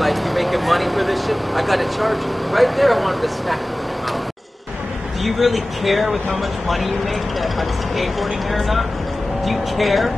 like, you're making money for this shit? I gotta charge you. Right there, I wanted to smack him in the mouth. Do you really care with how much money you make that I'm skateboarding here or not? Do you care?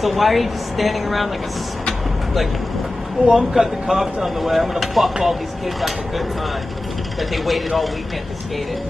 So why are you just standing around like a, like, oh, I'm got the cops on the way. I'm gonna fuck all these kids have a good time that they waited all weekend to skate it.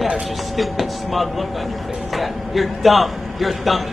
Yeah, it's your stupid, smug look on your face. Yeah, you're dumb. You're a dummy.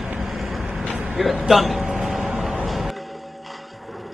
You're a dummy.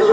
See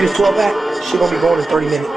this 12 pack? Shit gonna be going in 30 minutes.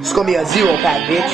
It's gonna be a zero pack, bitch.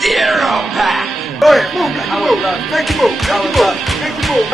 Zero pack. Go ahead, move, make your move. Make your move, make your move, make your move.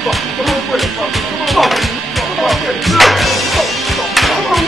Come on, come on with it, come on, come on, come on with it. Come on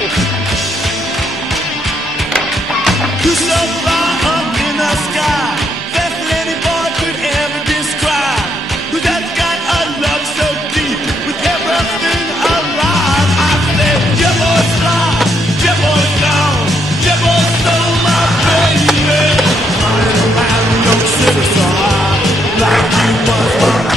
with it. You're so